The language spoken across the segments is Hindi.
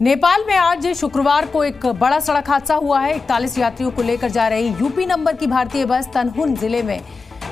नेपाल में आज शुक्रवार को एक बड़ा सड़क हादसा हुआ है। इकतालीस यात्रियों को लेकर जा रही यूपी नंबर की भारतीय बस तनहुन ज़िले में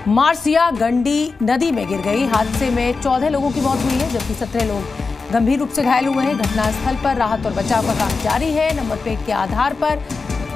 मार्सिया गंडी नदी में गिर गई। हादसे में चौदह लोगों की मौत हुई है, जबकि सत्रह लोग गंभीर रूप से घायल हुए हैं। घटनास्थल पर राहत और बचाव का काम जारी है। नंबर प्लेट के आधार पर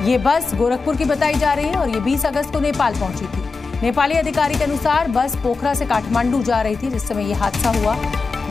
ये बस गोरखपुर की बताई जा रही है और ये 20 अगस्त को नेपाल पहुँची थी। नेपाली अधिकारी के अनुसार बस पोखरा से काठमांडू जा रही थी, जिस समय यह हादसा हुआ।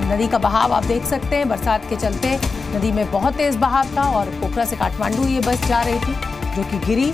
नदी का बहाव आप देख सकते हैं। बरसात के चलते नदी में बहुत तेज बहाव था और पोखरा से काठमांडू ये बस जा रही थी, जो कि गिरी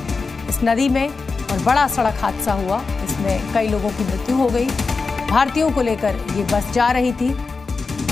इस नदी में और बड़ा सड़क हादसा हुआ। इसमें कई लोगों की मृत्यु हो गई। भारतीयों को लेकर ये बस जा रही थी।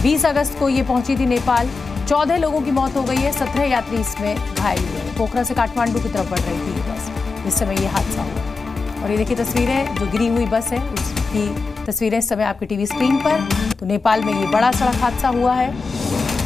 20 अगस्त को ये पहुँची थी नेपाल। चौदह लोगों की मौत हो गई है। सत्रह यात्री इसमें घायल हुए पोखरा से काठमांडू की तरफ़ बढ़ रही थी ये बस। इस समय ये हादसा हुआ। और ये देखिए तस्वीरें, जो गिरी हुई बस है, उसकी तस्वीरें इस समय आपकी टीवी स्क्रीन पर। तो नेपाल में ये बड़ा सड़क हादसा हुआ है।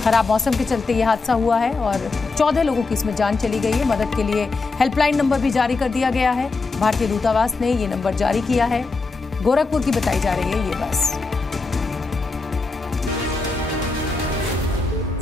खराब मौसम के चलते ये हादसा हुआ है और चौदह लोगों की इसमें जान चली गई है। मदद के लिए हेल्पलाइन नंबर भी जारी कर दिया गया है। भारतीय दूतावास ने ये नंबर जारी किया है। गोरखपुर की बताई जा रही है ये बस।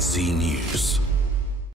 Senior.